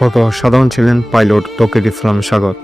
কত সাধারণ ছিলেন পাইলট তকির ইসলাম সাগর।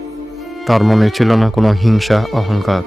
তার মনে ছিল না কোনো হিংসা, অহংকার।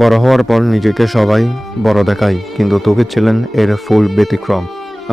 বড় হওয়ার পর নিজেকে সবাই বড় দেখায়, কিন্তু তকির ছিলেন এর ফুল ব্যতিক্রম।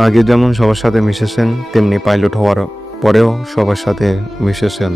আগে যেমন সবার সাথে মিশেছেন, তেমনি পাইলট হওয়ার পরেও সবার সাথে মিশেছেন।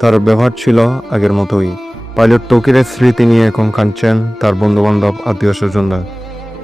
তার ব্যবহার ছিল আগের মতোই। পাইলট তকিরের স্মৃতি নিয়ে এখন কাঁদছেন তার বন্ধুবান্ধব আত্মীয় স্বজনরা।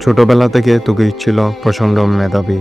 ছোটবেলা থেকে তকির ছিল প্রচণ্ড মেধাবী।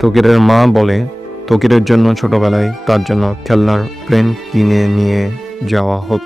তকিরের মা বলে, তকিরের জন্য ছোটবেলায় তার জন্য খেলনার প্লেন কিনে নিয়ে যাওয়া হোক।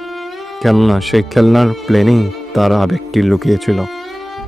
কেননা সেই খেলনার প্লেনেই তার আবেগটি লুকিয়েছিল।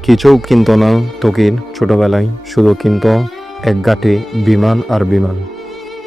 কিছু কিনতো না তকির ছোটবেলায়, শুধু কিনতো এক গাঠি বিমান আর বিমান।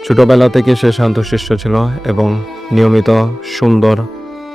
ছোটবেলা থেকে সে শান্ত শান্তশিষ্ট ছিল এবং নিয়মিত সুন্দর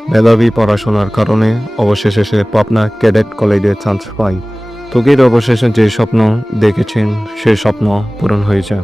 মেধাবী পড়াশোনার কারণে অবশেষে সে পাবনা ক্যাডেট কলেজে চান্স পায়। তকির অবশেষে যে স্বপ্ন দেখেছেন, সে স্বপ্ন পূরণ হয়েছে।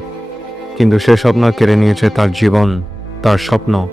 কিন্তু সে স্বপ্ন কেড়ে নিয়েছে তার জীবন, তার স্বপ্ন।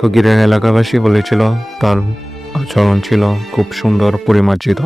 তকিরের এলাকাবাসী বলেছিল, তার আচরণ ছিল খুব সুন্দর, পরিমার্জিত।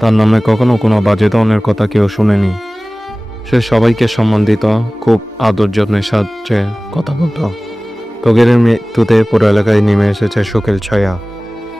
তার নামে কখনো কোনো বাজে ধরনের কথা কেউ শুনেনি। সে সবাইকে সম্বন্ধিত খুব আদর যত্নের সাহায্যে কথা বলতো। তকিরের মৃত্যুতে পুরো এলাকায় নেমে এসেছে শোকের ছায়া।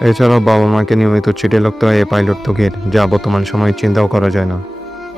এছাড়াও বাবা মাকে নিয়মিত চিঠি হয় এই পাইলট তকির যা বর্তমান সময়ে চিন্তাও করা যায় না।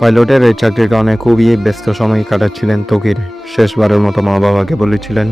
পাইলটের এই চাকরির কারণে খুবই ব্যস্ত সময় কাটাচ্ছিলেন তকির শেষবারের মতো মা বাবাকে বলেছিলেন,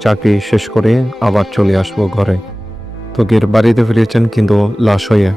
চাকরি শেষ করে আবার চলে আসব ঘরে। তকির বাড়িতে ফিরেছেন কিন্তু লাশ হয়ে।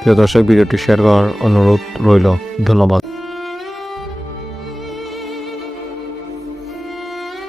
প্রিয় দর্শক, ভিডিওটি শেয়ার করার অনুরোধ রইল। ধন্যবাদ।